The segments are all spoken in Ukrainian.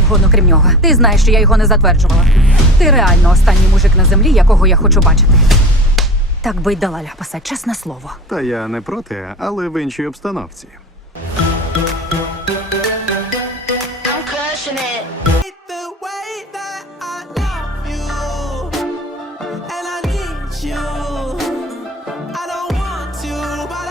завгодно, крім нього. Ти знаєш, що я його не затверджувала. Ти реально останній мужик на землі, якого я хочу бачити. Так би й дала ляпаса, чесне слово. Та я не проти, але в іншій обстановці.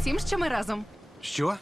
Усім, що ми разом. Що?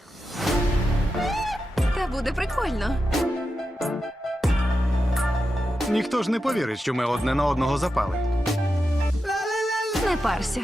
Та буде прикольно. Ніхто ж не повірить, що ми одне на одного запали. Не парся.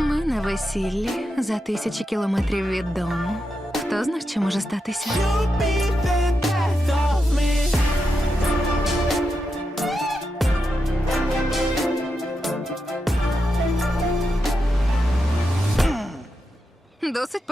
Ми на весіллі за тисячі кілометрів від дому. Хто знає, що може статися?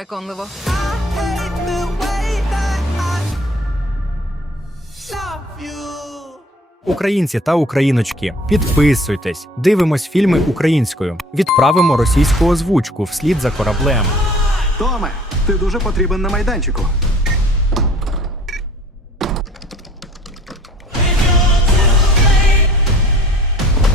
Переконливо. Українці та україночки, підписуйтесь, дивимось фільми українською, відправимо російську озвучку вслід за кораблем. Томе, ти дуже потрібен на майданчику.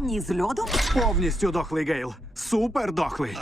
Ванні з льодом? Повністю дохлий Гейл. Супер дохлий.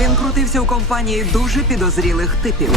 Він крутився у компанії дуже підозрілих типів.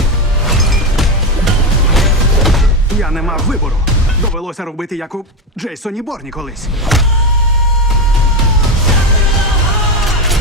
Я не мав вибору. Довелося робити як у Джейсоні Борні колись.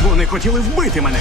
Вони хотіли вбити мене.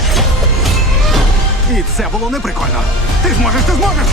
І це було неприкольно. Ти зможеш, ти зможеш!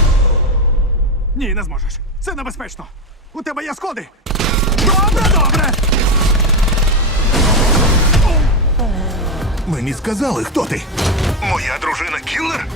Ні, не зможеш. Це небезпечно. У тебе є сходи. Добре, добре. Мені сказали, хто ти. Моя дружина кілер?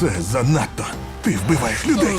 Це занадто. Ти вбиваєш людей.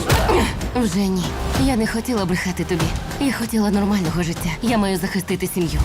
Вже ні. Я не хотіла брехати тобі. Я хотіла нормального життя. Я маю захистити сім'ю.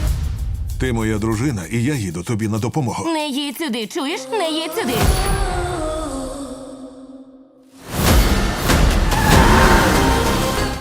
Ти моя дружина, і я їду тобі на допомогу. Не їдь сюди, чуєш? Не їдь сюди.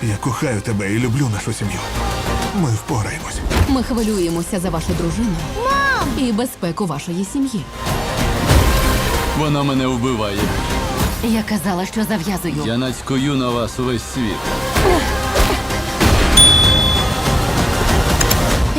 Я кохаю тебе і люблю нашу сім'ю. Ми впораємось. Ми хвилюємося за вашу дружину і безпеку вашої сім'ї. Вона мене вбиває. Я казала, що зав'язую. Я нацькую на вас увесь світ.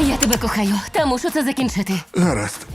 Я тебе кохаю, та мушу це закінчити. Гаразд.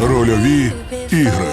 Рольові ігри.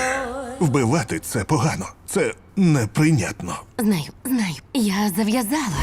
Вбивати це погано. Це неприйнятно. Знаю, знаю. Я зав'язала.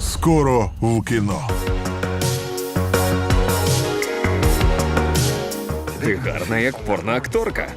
Скоро в кіно. Ти гарна, як порноакторка.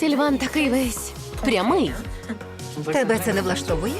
Сільван такий весь прямий. Тебе це не влаштовує?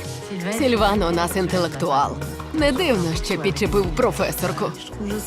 Сільван у нас інтелектуал. Не дивно, що підчепив професорку.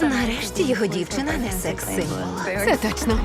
Нарешті його дівчина не секс-символ. Це точно.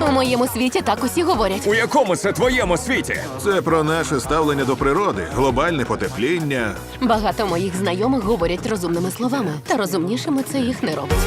У моєму світі так усі говорять. У якому це твоєму світі? Це про наше ставлення до природи, глобальне потепління. Багато моїх знайомих говорять розумними словами, та розумнішими це їх не робить.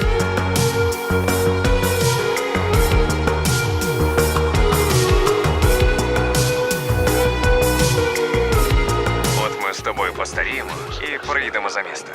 От ми з тобою постаріємо і приїдемо за місто.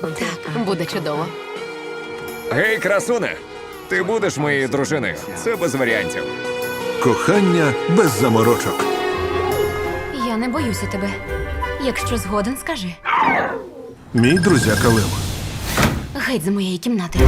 Так, буде чудово. Гей, красуне! Ти будеш моєю дружиною. Це без варіантів. Кохання без заморочок. Я не боюся тебе. Якщо згоден, скажи. Мій друзяка Лев. Геть з моєї кімнати.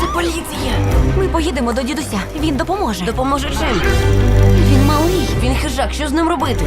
Це поліція. Ми поїдемо до дідуся. Він допоможе. Допоможе чим? Він малий. Він хижак, що з ним робити?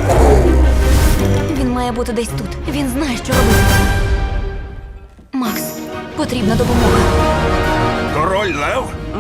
Він має бути десь тут. Він знає, що робити. Макс, потрібна допомога.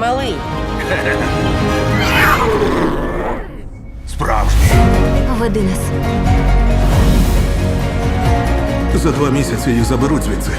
Малий. Справжній. Веди нас. За два місяці їх заберуть звідси.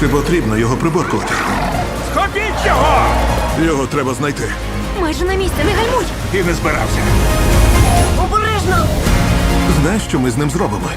Чи потрібно його приборкувати? Схопіть його! Його треба знайти. Майже на місці, не гальмуй. І не збирався. Обережно. Знаєш, що ми з ним зробимо?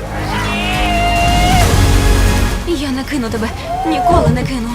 Я не кину тебе. Ніколи не кину.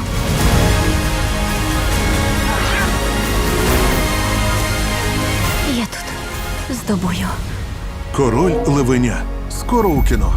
Тобою. Король Левеня. Скоро у кіно.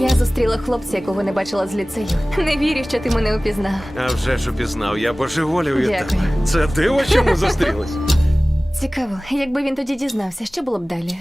Я зустріла хлопця, якого не бачила з ліцею. Не вірю, що ти мене упізнав. А вже ж упізнав, я божеволів від Дякую. тебе. Це диво, чому зустрілись? Цікаво, якби він тоді дізнався, що було б далі?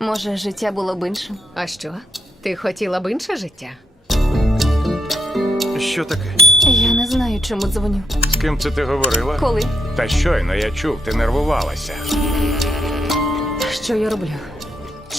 Може, життя було б іншим? А що? Ти хотіла б інше життя? Що таке? Не знаю, чому дзвоню. З ким це ти говорила? Коли? Та щойно я чув, ти нервувалася. Що я роблю?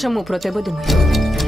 Чому про тебе думаю?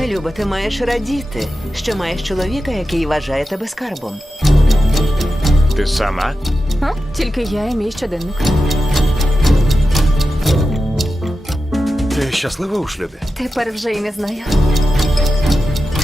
Люба, ти маєш радіти, що маєш чоловіка, який вважає тебе скарбом. Ти сама? А? Тільки я і мій щоденник. Ти щаслива у шлюбі? Тепер вже і не знаю.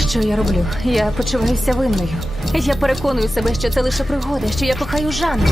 Що я роблю? Я почуваюся винною. Я переконую себе, що це лише пригода, що я кохаю Жанну.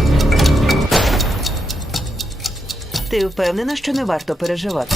Ти впевнена, що не варто переживати.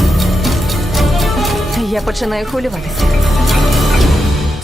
Я починаю хвилюватися.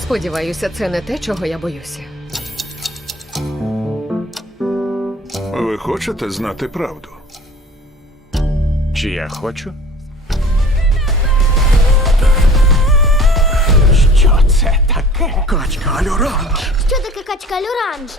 Сподіваюся, це не те, чого я боюся. Ви хочете знати правду? Чи я хочу? Що це таке? Качка альоранж. Що таке качка Люранж?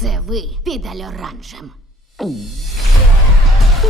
Це ви під альоранжем.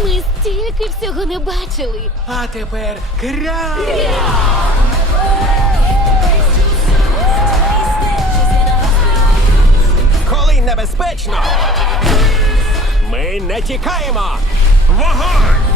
Ми стільки всього не бачили. А тепер кря. Коли небезпечно, ми не тікаємо. Вогонь!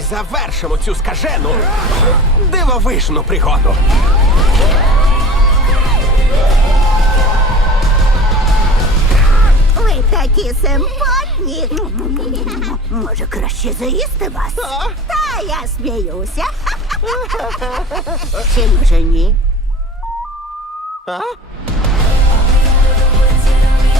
Завершимо цю скажену дивовижну пригоду. Ви такі симпатні. Може, краще заїсти вас? Та я сміюся. Чи може ні?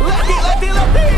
Лети, лети, лети!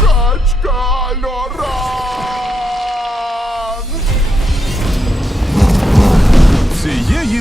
Качка альоран!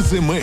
Зими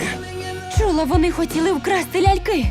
Чула, вони хотіли вкрасти ляльки.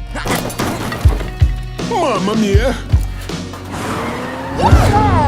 Мама мія!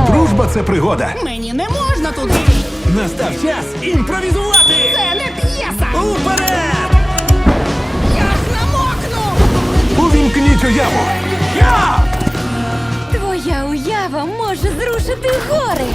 Дружба це пригода. Мені не можна туди. Настав час імпровізувати. Це не п'єса. Уперед! Я ж намокну. Увімкніть уяву. Я! Твоя уява може зрушити гори.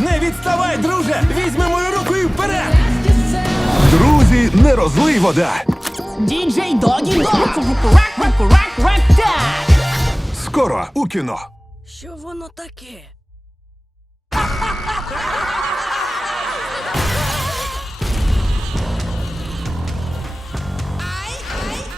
Не відставай, друже! Візьми мою руку і вперед! Друзі, не розлий вода. Діджей Догі Дог! Скоро у кіно. Що воно таке?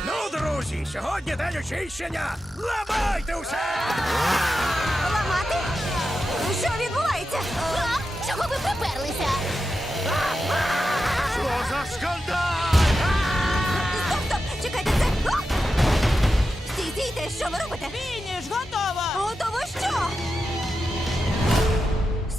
Ну, друзі, сьогодні день очищення. Ламайте усе! Що відбувається? Чого ви приперлися? Що за скандал? Стоп, стоп, чекайте, це. А! Стій, стійте, що ви робите? Фініш, готова! Готово що?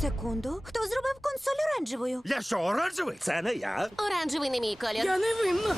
Секунду, хто зробив консоль оранжевою? Я що, оранжевий? Це не я. Оранжевий не мій колір. Я не винна.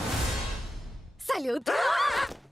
Салют!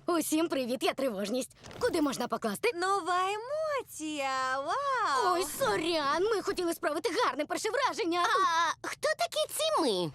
Усім привіт, я тривожність. Куди можна покласти? Нова емоція. Ой, сорян, ми хотіли справити гарне перше враження. А хто такі ці ми?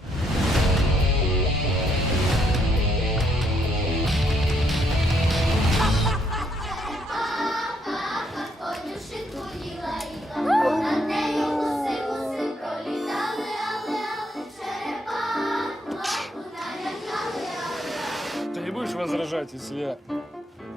Ты не будешь возражать, если я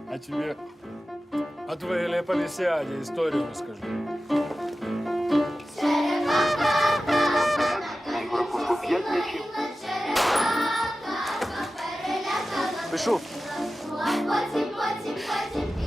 о тебе, о твоей Леополисиаде историю расскажу? Пишу. Потім, потім, потім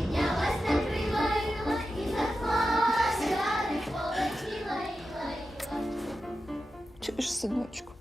Чуєш, синочку?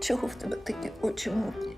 Чого в тебе такі очі мутні?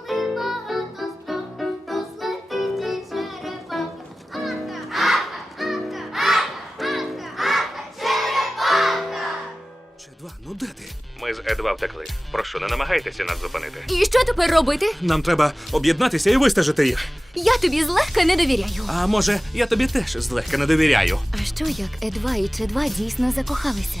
Втекли. Прошу, не намагайтеся нас зупинити. І що тепер робити? Нам треба об'єднатися і вистежити їх. Я тобі злегка не довіряю. А може, я тобі теж злегка не довіряю. А що як Едва і Чедва дійсно закохалися?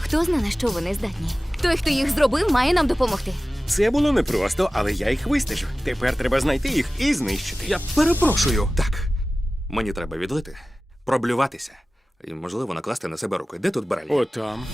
Хто зна на що вони здатні? Той, хто їх зробив, має нам допомогти. Це було непросто, але я їх вистежу. Тепер треба знайти їх і знищити. Я перепрошую. Так. Мені треба відлити, проблюватися. І, можливо, накласти на себе руки. Де тут барель? Отам.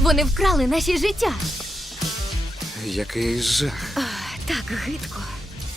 Вони вкрали наші життя. Який жах. Так гидко.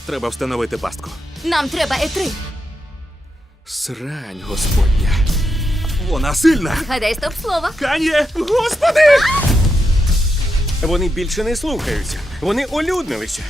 Треба встановити пастку. Нам треба Е3. Срань, господня. Вона сильна. Гадай стоп слово. Кан'є! Господи! Вони більше не слухаються. Вони олюднилися.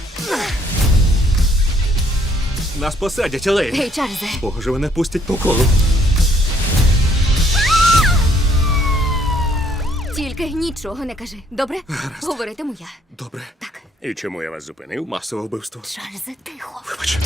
Нас посадять, Елейн. Гей, Чарльзе. Боже, мене пустять по колу. Тільки нічого не кажи. Добре? Говоритиму я. Добре. Так. І чому я вас зупинив? Масове вбивство. Чарльзе, тихо. Вибач.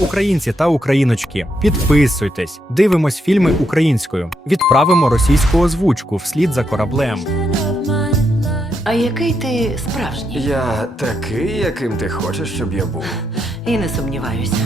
Українці та україночки, підписуйтесь, дивимось фільми українською, відправимо російську озвучку вслід за кораблем. А який ти справжній? Я такий, яким ти хочеш, щоб я був. І не сумніваюся.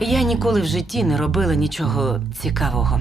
Я ніколи в житті не робила нічого цікавого.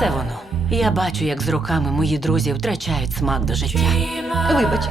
Це воно. Я бачу, як з роками мої друзі втрачають смак до життя. Вибач,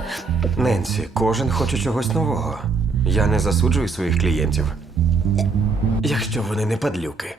Ненсі, кожен хоче чогось нового. Я не засуджую своїх клієнтів. Якщо вони не падлюки.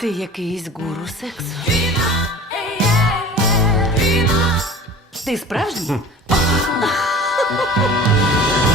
ти якийсь гуру сексу. Ти справжній?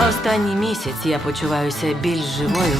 Останній місяць я почуваюся більш живою,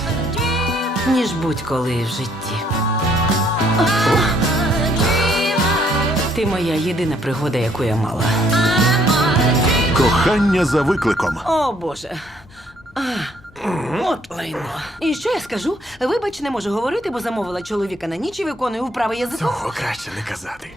ніж будь-коли в житті. Ти моя єдина пригода, яку я мала. Кохання за викликом. О, Боже. А, от лайно. І що я скажу? Вибач, не можу говорити, бо замовила чоловіка на ніч і виконую вправи язиком. Цього краще не казати.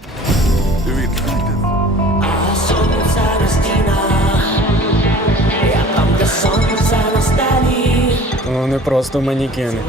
Відчуйте. Вони просто манікени.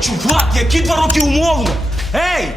Чувак, які два роки умовно? Ей!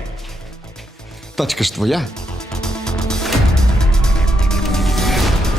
Тачка ж твоя.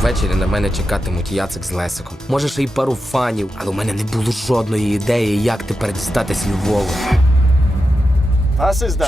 Ввечері на мене чекатимуть Яцик з Лесиком. Може, ще й пару фанів, але у мене не було жодної ідеї, як тепер дістатись Львову.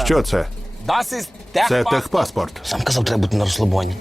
Що це? Це техпаспорт. Сам казав, треба бути на розслабоні.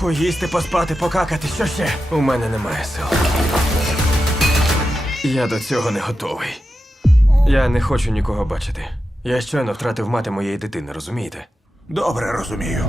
Поїсти, поспати, покакати. Що ще? У мене немає сил. Я до цього не готовий. Я не хочу нікого бачити. Я щойно втратив мати моєї дитини, розумієте? Добре розумію.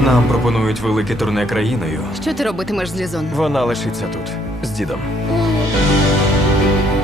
Нам пропонують велике турне країною. Що ти робитимеш з Лізон? Вона лишиться тут з дідом.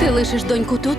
Ти лишиш доньку тут?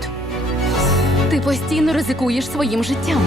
Ти постійно ризикуєш своїм життям.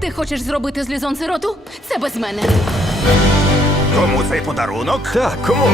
Ти хочеш зробити з Лізон сироту? Це без мене. Кому цей подарунок? Так, кому?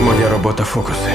Моя робота фокуси.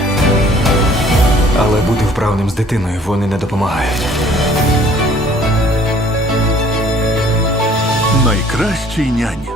Але бути вправним з дитиною вони не допомагають. Найкращий нянь.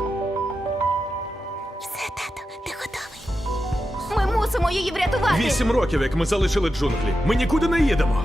Все, тато, ти готовий. Ми мусимо її врятувати. Вісім років, як ми залишили джунглі. Ми нікуди не їдемо.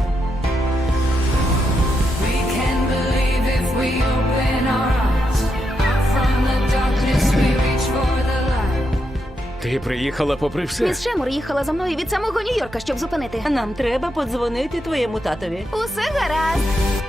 Ти приїхала попри все. Міс Шемур їхала за мною від самого Нью-Йорка, щоб зупинити. Нам треба подзвонити твоєму татові. Усе гаразд.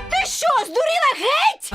Ти що, здуріла геть?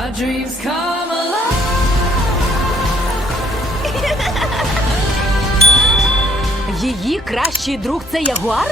Її кращий друг це ягуар?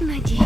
Надія.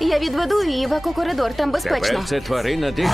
Я відведу її в екокоридор, там безпечно. це тварина дих.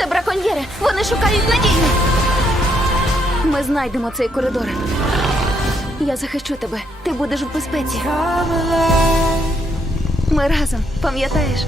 Це браконьєри. Вони шукають надію. Ми знайдемо цей коридор. Я захищу тебе. Ти будеш в безпеці. Ми разом, пам'ятаєш?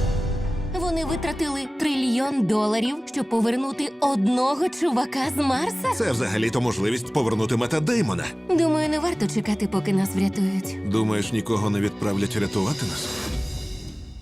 Вони витратили трильйон доларів, щоб повернути одного чувака з Марса. Це взагалі-то можливість повернути Мета Деймона. Думаю, не варто чекати, поки нас врятують. Думаєш, нікого не відправлять рятувати нас?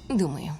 Думаю.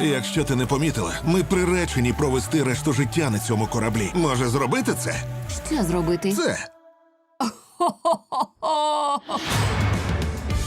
Якщо ти не помітила, ми приречені провести решту життя на цьому кораблі. Може зробити це? Що зробити? Це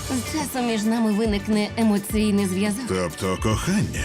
З часом між нами виникне емоційний зв'язок. тобто кохання.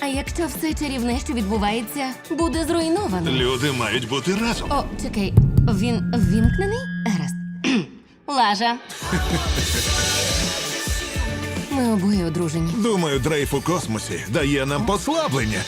А якщо все чарівне, що відбувається, буде зруйновано. Люди мають бути разом. О, чекай, він ввімкнений? Гаразд. Лажа. Ми обоє одружені. Думаю, дрейф у космосі дає нам послаблення.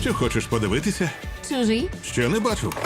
Що хочеш подивитися? Чужий? Ще не бачив.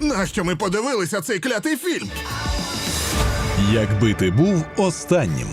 Нащо ми подивилися цей клятий фільм? Якби ти був останнім.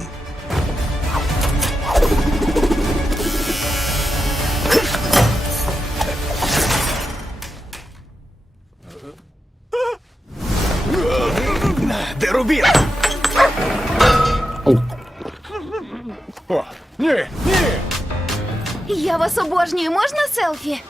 Обожнюю, можна селфі?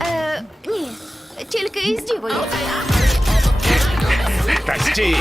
Е, ні, тільки із дівою. Та стій!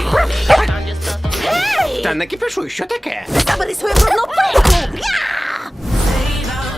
Та не кипишуй, що таке? Забери свою брудну пику!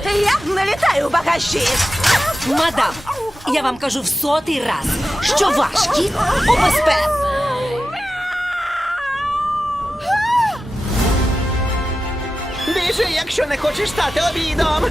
Я не літаю в багажі! Мадам, я вам кажу в сотий раз, що ваш кіт у безпеці. Біжи, якщо не хочеш стати обідом.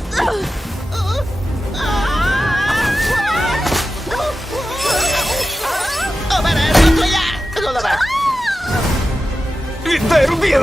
Віддай Рубін!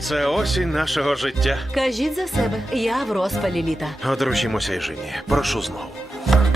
Це осінь нашого життя. Кажіть за себе, я в розпалі літа. Одружімося й жені. Прошу знову.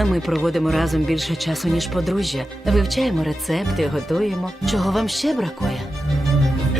Ми проводимо разом більше часу, ніж подружжя. Вивчаємо рецепти, готуємо. Чого вам ще бракує?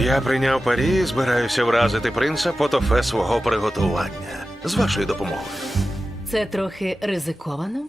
Я прийняв парі і збираюся вразити принца по тофе свого приготування. З вашою допомогою. Це трохи ризиковано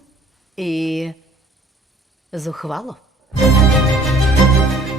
і зухвало.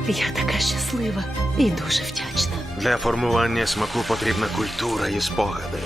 Я така щаслива і дуже вдячна. Для формування смаку потрібна культура і спогади.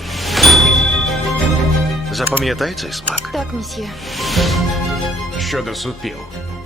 Запам'ятай цей смак. Так, місьє. Щодо супів.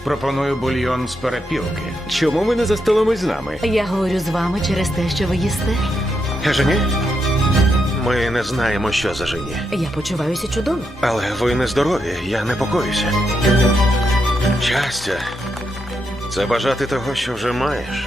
Пропоную бульйон з перепілки. Чому ви не за столом із нами? Я говорю з вами через те, що ви їсте. Жені? Ми не знаємо, що за жені. Я почуваюся чудово. Але ви не здорові, я непокоюся. Щастя. Це бажати того, що вже маєш.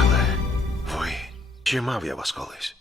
Але ви, чи мав я вас колись?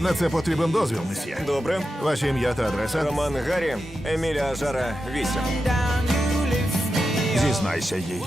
На це потрібен дозвіл, месьє. Добре. Ваше ім'я та адреса. Роман Гаррі, Емілія Жара 8. Зізнайся їй.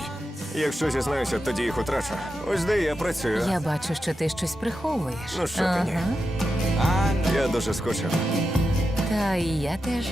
Якщо зізнаюся, тоді їх утрачу. Ось де я працюю. Я бачу, що ти щось приховуєш. Ну що ти ні? Я дуже скучив. Та і я теж.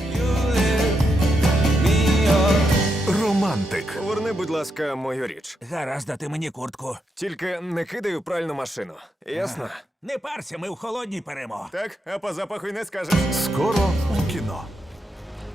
Романтик. Поверни, будь ласка, мою річ. Гаразд, дати мені куртку. Тільки не кидай у пральну машину. Ясно? Не парся, ми в холодній перемо. Так, а по запаху й не скажеш. Скоро у кіно.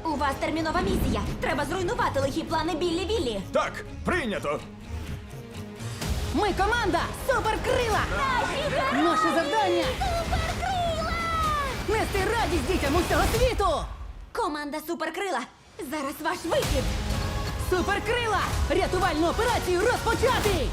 У вас термінова місія. Треба зруйнувати лихі плани Біллі Віллі. Так, прийнято! Ми команда Суперкрила! Наше завдання Суперкрила! нести радість дітям усього світу! Команда Суперкрила. Зараз ваш вихід. Суперкрила! Рятувальну операцію розпочати!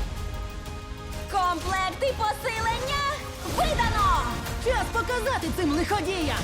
Комплекти посилення видано. Час показати цим лиходіям!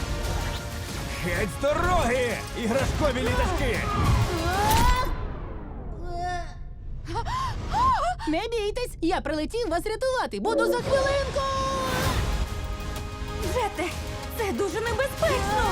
Геть з дороги! Іграшкові літачки! Не бійтесь, я прилетів вас рятувати. Буду за хвилинку. Джете, це дуже небезпечно.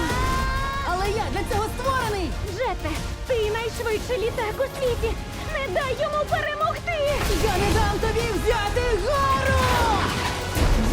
Але я для цього створений. Джете, ти найшвидший літак у світі. Не дай йому перемогти. Я не дам тобі взяти гору!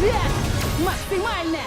Джет! Максимальне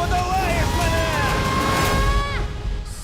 подолаєш мене!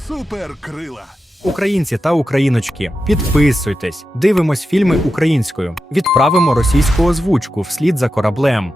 Суперкрила. Українці та україночки, підписуйтесь, дивимось фільми українською, відправимо російську озвучку вслід за кораблем.